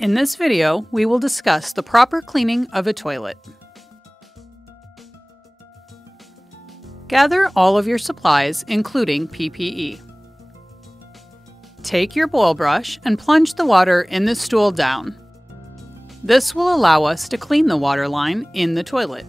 In this video, we will discuss the proper cleaning of a toilet. Gather all of your supplies, including PPE. Take your bowl brush and plunge the water in the stool down. This will allow us to clean the water line in the toilet.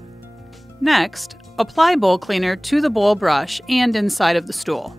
Next, apply bowl cleaner to the bowl brush and inside of the stool.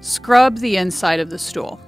Scrub the inside of the stool.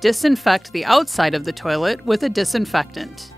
Disinfect the outside of the toilet with a disinfectant.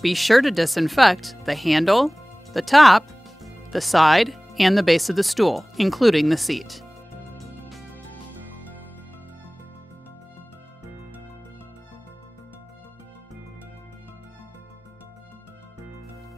Be sure to disinfect the handle, the top, the side, and the base of the stool, including the seat.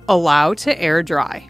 Allow to air dry.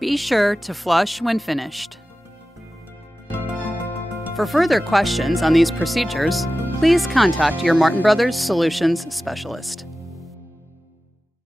Be sure to flush when finished. For further questions on these procedures, please contact your Martin Brothers Solutions specialist.